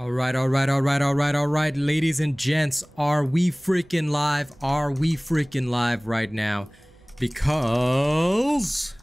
All right, all right, all right, all right, all right, ladies and gents, are we freaking live? Are we freaking live right now? Because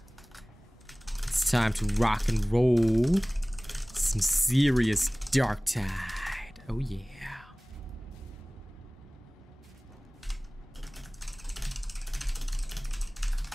it's time to rock and roll some serious Darktide. Oh yeah.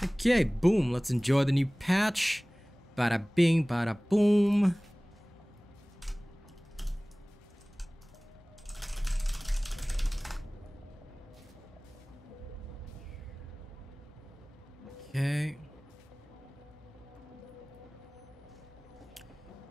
Okay, boom. Let's enjoy the new patch. Bada bing, bada boom.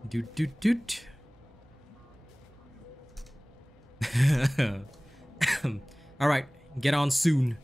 Doot doot doot. All right, get on soon.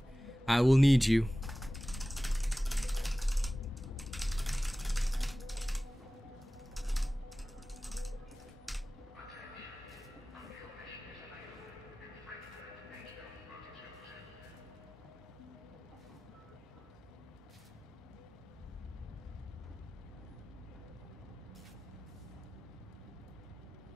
I will need you.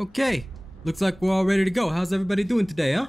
Okay, looks like we're all ready to go. How's everybody doing today, huh?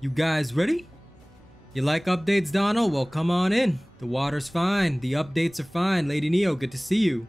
You guys ready? You like updates, Donald? Well, come on in. The water's fine. The updates are fine. Lady Neo, good to see you.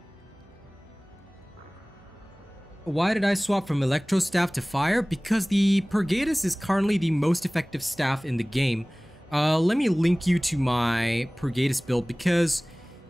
Why did I swap from Electro Staff to Fire? Because the Purgatus is currently the most effective staff in the game. Uh, let me link you to my Purgatus build because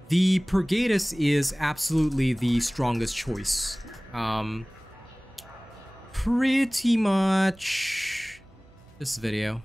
the Purgatus is absolutely the strongest choice. Um, pretty much this video.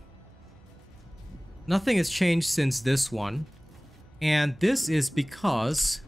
Nothing has changed since this one. And this is because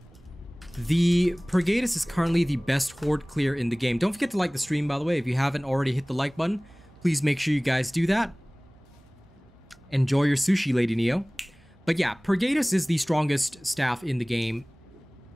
the Purgatus is currently the best horde clear in the game. Don't forget to like the stream, by the way. If you haven't already hit the like button, please make sure you guys do that. Enjoy your sushi, Lady Neo. But yeah, Purgatus is the strongest staff in the game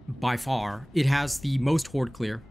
by far. It has the most horde clear.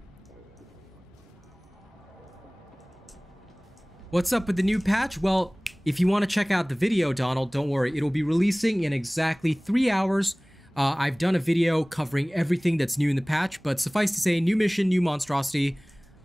What's up with the new patch? Well, if you want to check out the video, Donald, don't worry. It'll be releasing in exactly three hours. Uh, I've done a video covering everything that's new in the patch, but suffice to say, new mission, new monstrosity.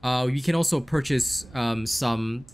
Uh, you can also purchase um, some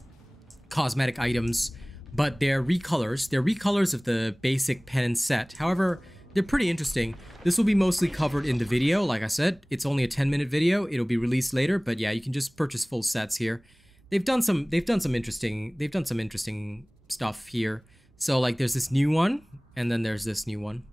cosmetic items, but they're recolors. They're recolors of the basic penance set. However, they're pretty interesting. This will be mostly covered in the video. Like I said, it's only a 10 minute video. It'll be released later, but yeah, you can just purchase full sets here they've done some they've done some interesting they've done some interesting stuff here. So like there's this new one and then there's this new one.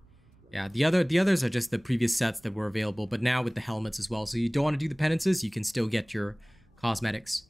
Yeah, the other the others are just the previous sets that were available, but now with the helmets as well. So you don't want to do the penances, you can still get your cosmetics.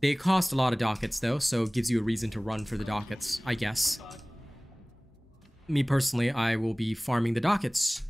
They cost a lot of dockets though, so it gives you a reason to run for the dockets, I guess. Me personally, I will be farming the dockets.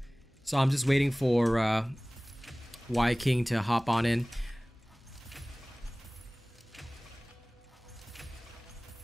So I'm just waiting for uh, Y King to hop on in.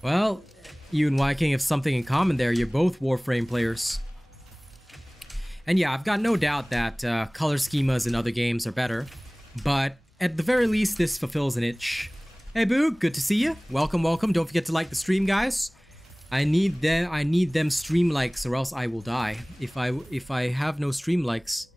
Well, you and Viking have something in common there. You're both Warframe players. And yeah, I've got no doubt that uh, color schemas in other games are better. But at the very least, this fulfills an itch. Hey Boo, good to see you. Welcome, welcome. Don't forget to like the stream, guys. I need them. I need them stream likes, or else I will die. If I if I have no stream likes,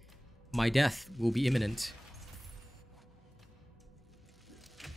my death will be imminent.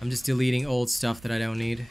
I'm just deleting old stuff that I don't need.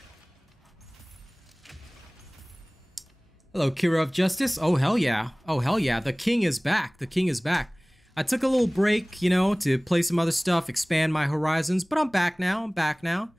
Hello, Kira of Justice. Oh, hell yeah. Oh, hell yeah. The king is back. The king is back. I took a little break, you know, to play some other stuff, expand my horizons, but I'm back now. I'm back now.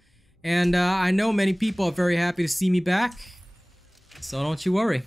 And uh, I know many people are very happy to see me back. So don't you worry.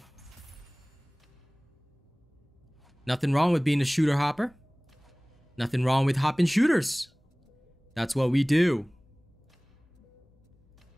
Nothing wrong with being a shooter hopper. Nothing wrong with hopping shooters. That's what we do.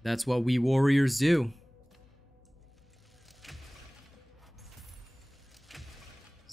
That's what we warriors do.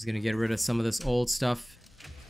Gonna get rid of some of this old stuff.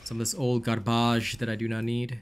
Some of this old garbage that I do not need.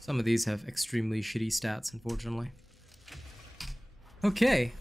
Some of these have extremely shitty stats, unfortunately. Okay.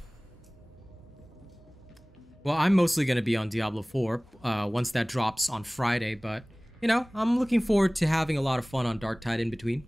Well, I'm mostly going to be on Diablo 4 uh, once that drops on Friday, but, you know, I'm looking forward to having a lot of fun on Darktide in between.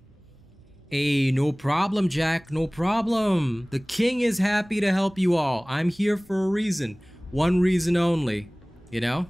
Hey, no problem, Jack, no problem. The king is happy to help you all. I'm here for a reason. One reason only, you know?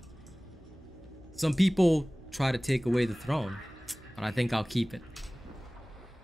Some people try to take away the throne, but I think I'll keep it.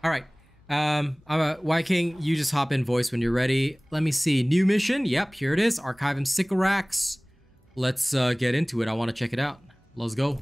All right. Um, I'm a Y King. You just hop in voice when you're ready. Let me see. New mission. Yep, here it is. Archivum Sycorax. Let's uh, get into it. I want to check it out. Let's go.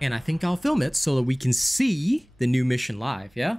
And I think I'll film it so that we can see the new mission live. Yeah.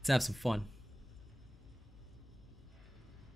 Let's have some fun.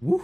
Woo.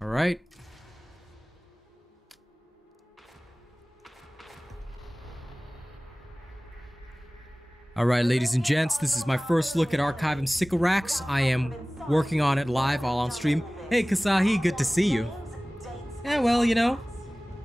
All right. All right, ladies and gents, this is my first look at Archivum Sycorax. I am working on it live all on stream. Hey, Kasahi, good to see you. Yeah, well, you know,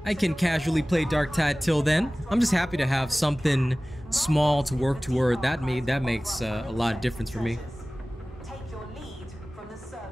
I can casually play Darktide till then. I'm just happy to have something small to work toward. That made that makes uh, a lot of difference for me.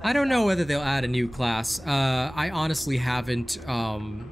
I don't know whether they'll add a new class. Uh, I honestly haven't. Um,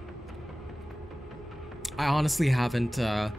I honestly haven't. Uh,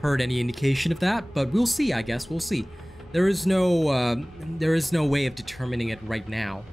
heard any indication of that, but we'll see, I guess. We'll see. There is no, uh, there is no way of determining it right now.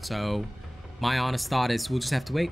So, my honest thought is we'll just have to wait.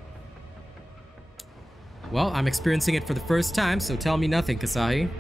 Well, I'm experiencing it for the first time, so tell me nothing, Kasahi.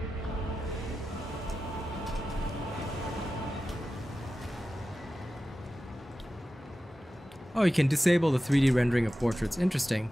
Oh, you can disable the 3D rendering of portraits. Interesting.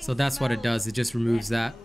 So that's what it does. It just removes that.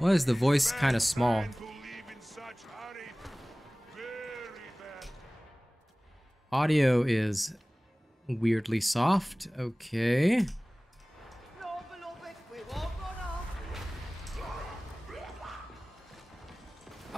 Why is the voice kind of small? Audio is weirdly soft. Okay.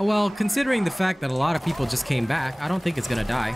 Well, considering the fact that a lot of people just came back, I don't think it's gonna die.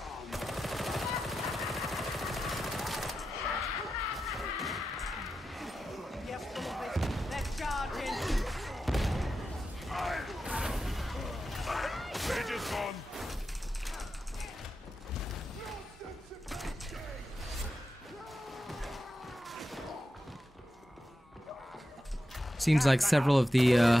Seems like several of the uh,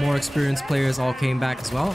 more experienced players all came back as well.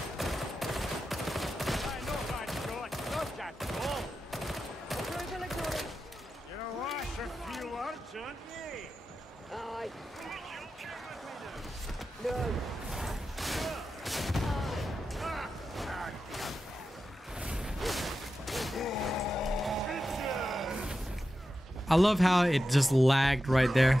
I love how it just lagged right there.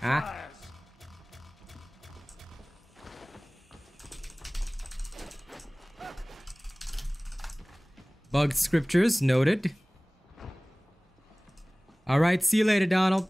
ah. Bugged scriptures noted. All right, see you later, Donald.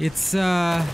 It's, uh...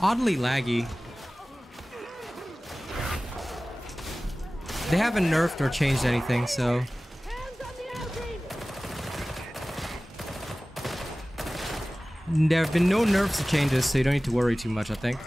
Oddly laggy. They haven't nerfed or changed anything, so... There have been no nerfs or changes, so you don't need to worry too much, I think.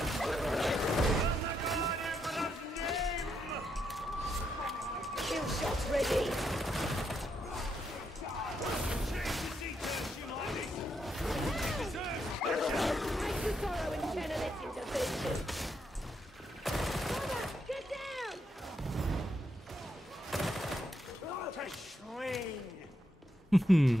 Hmm.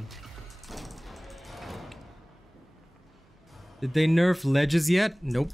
Did they nerf ledges yet? Nope.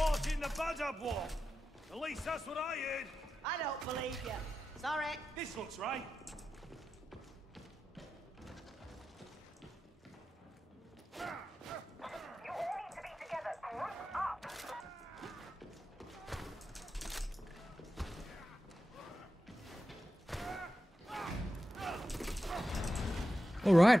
Alright.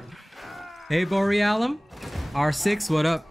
Hey, Borealum. R6, what up?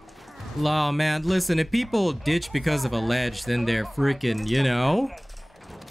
Law, man, listen, if people ditch because of a ledge, then they're freaking, you know,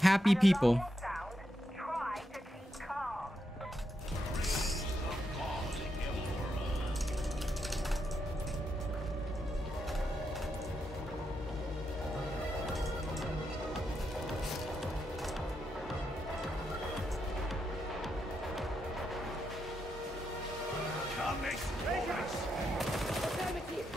happy people.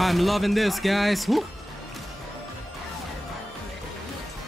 I'm loving this, guys. Woo.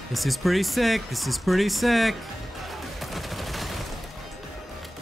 This is pretty sick. This is pretty sick.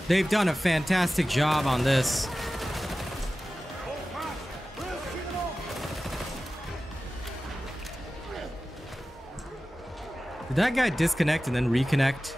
They've done a fantastic job on this. Did that guy disconnect and then reconnect?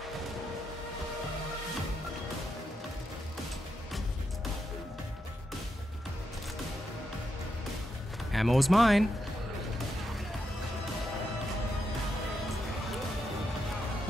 Ammo's mine.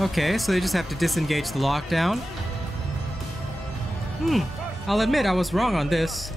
Okay, so they just have to disengage the lockdown. Hmm, I'll admit I was wrong on this.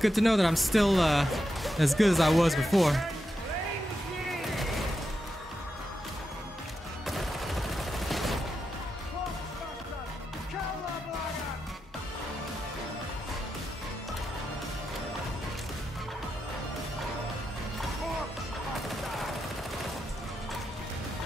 Good to know that I'm still uh, as good as I was before.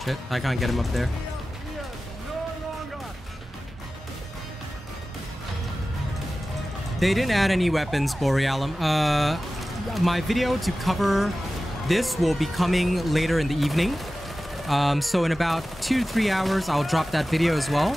Shit, I can't get him up there. They didn't add any weapons, Borealum. Uh, my video to cover this will be coming later in the evening. Um, so in about two to three hours, I'll drop that video as well.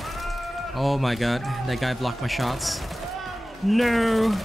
Oh my god, that guy blocked my shots. No.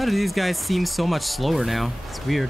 Why do these guys seem so much slower now? It's weird.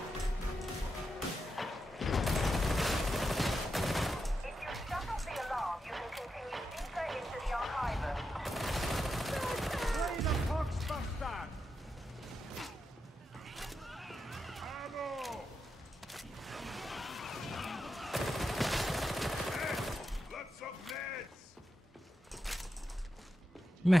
Meh.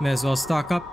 May as well stock up.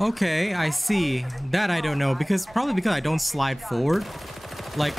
Okay, I see. That I don't know because probably because I don't slide forward. Like,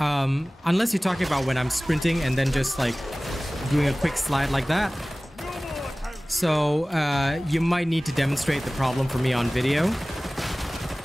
um, unless you're talking about when I'm sprinting and then just like doing a quick slide like that. So uh, you might need to demonstrate the problem for me on video.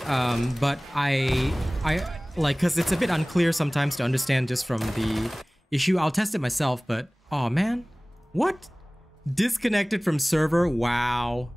Um, but I, I like, cause it's a bit unclear sometimes to understand just from the issue. I'll test it myself, but oh man, what? Disconnected from server? Wow.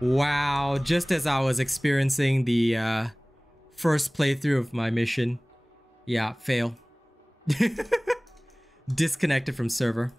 Wow, just as I was experiencing the uh, first playthrough of my mission. Yeah, fail. Disconnected from server.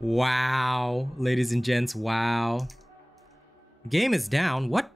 Wow, ladies and gents, wow. Game is down. What?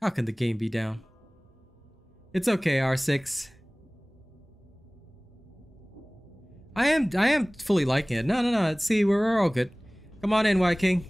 How can the game be down? It's okay, R6. I am I am fully liking it. No, no, no. See, we're, we're all good. Come on in, White King.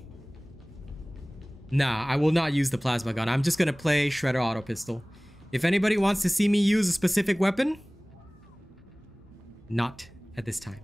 Nah, I will not use the plasma gun. I'm just gonna play Shredder Auto Pistol. If anybody wants to see me use a specific weapon, not at this time.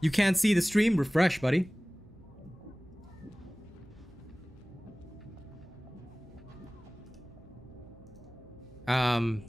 You can't see the stream? Refresh, buddy. Um,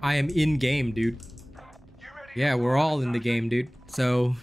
I am in game, dude. Yeah, we're all in the game, dude. So,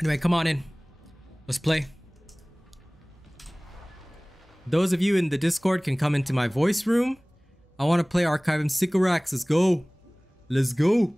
anyway, come on in. Let's play. Those of you in the Discord can come into my voice room. I want to play Archivum Sycorax. Let's go. Let's go.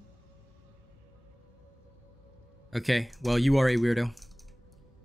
Okay, well, you are a weirdo.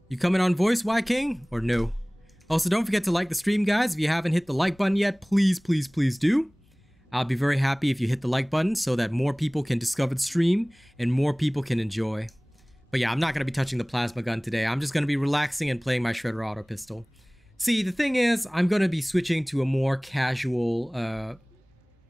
You coming on voice, Y King? Or no? Also, don't forget to like the stream, guys. If you haven't hit the like button yet, please, please, please do. I'll be very happy if you hit the like button so that more people can discover the stream and more people can enjoy. But yeah, I'm not going to be touching the plasma gun today. I'm just going to be relaxing and playing my Shredder Auto Pistol. See, the thing is, I'm going to be switching to a more casual uh,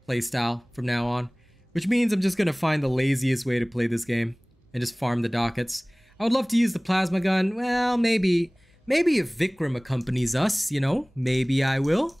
playstyle from now on. Which means I'm just going to find the laziest way to play this game and just farm the dockets. I would love to use the plasma gun. Well, maybe, maybe if Vikram accompanies us, you know, maybe I will.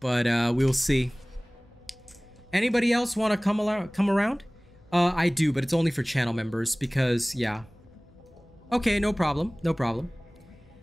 But uh, we'll see. Anybody else want to come? Come around? Uh, I do, but it's only for channel members because, yeah. Okay, no problem, no problem.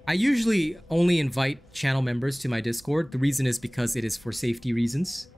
I usually only invite channel members to my Discord. The reason is because it is for safety reasons.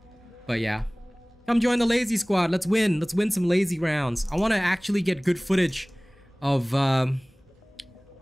But yeah. Come join the lazy squad. Let's win. Let's win some lazy rounds. I want to actually get good footage of um,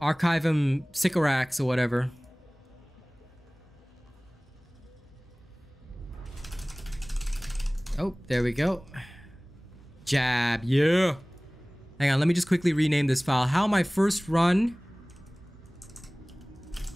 Archivum Sycorax or whatever. Oh, there we go. Jab, yeah. Hang on, let me just quickly rename this file. How my first run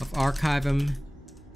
of Archivum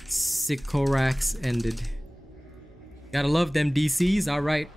Sycorax ended. Gotta love them DCs, alright.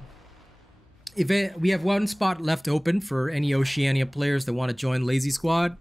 If we have one spot left open for any Oceania players that want to join Lazy Squad,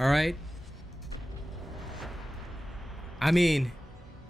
alright. I mean,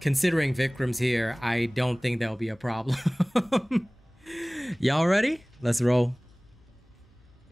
considering Vikram's here, I don't think that'll be a problem. Y'all ready? Let's roll.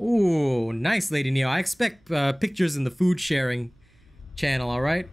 Ooh, nice, Lady Neo. I expect uh, pictures in the food sharing channel, alright?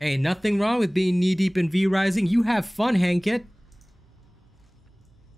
Hey, nothing wrong with being knee-deep in V-Rising. You have fun, Hankit.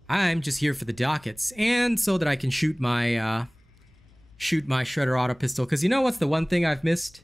I'm just here for the dockets, and so that I can shoot my, uh, shoot my Shredder Auto Pistol. Because you know what's the one thing I've missed?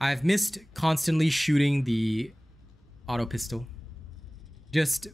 I've missed constantly shooting the Auto Pistol. Just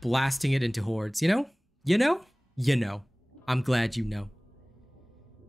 blasting it into hordes, you know? You know? You know. I'm glad you know.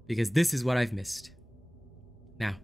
Because this is what I've missed. Now,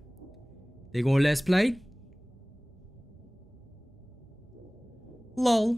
they gonna let's play? Lol.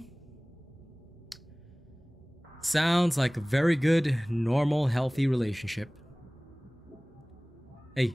Sounds like a very good, normal, healthy relationship. Hey.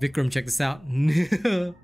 Vikram, check this out.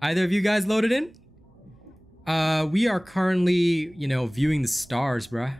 Either of you guys loaded in? Uh, we are currently, you know, viewing the stars, bruh.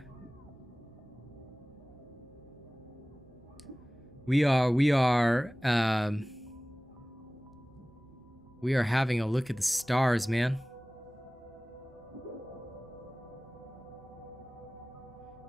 We are, we are, um... We are having a look at the stars, man.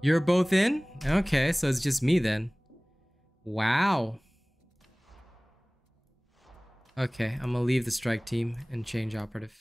You're both in? Okay, so it's just me then. Wow. Okay, I'm gonna leave the strike team and change operative.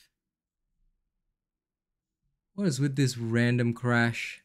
What is with this random crash?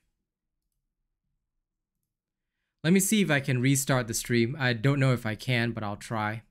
Let me see if I can restart the stream. I don't know if I can, but I'll try.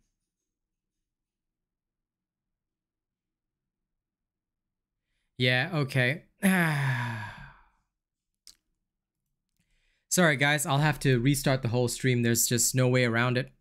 Yeah, okay. Ah. Sorry guys, I'll have to restart the whole stream. There's just no way around it.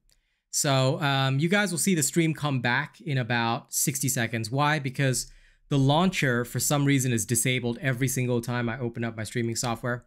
So um, you guys will see the stream come back in about 60 seconds. Why? Because the launcher, for some reason, is disabled every single time I open up my streaming software.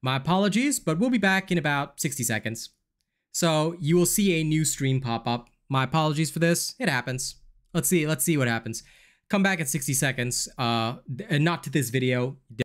My apologies, but we'll be back in about 60 seconds. So you will see a new stream pop up. My apologies for this. It happens. Let's see. Let's see what happens. Come back in 60 seconds. Uh, not to this video.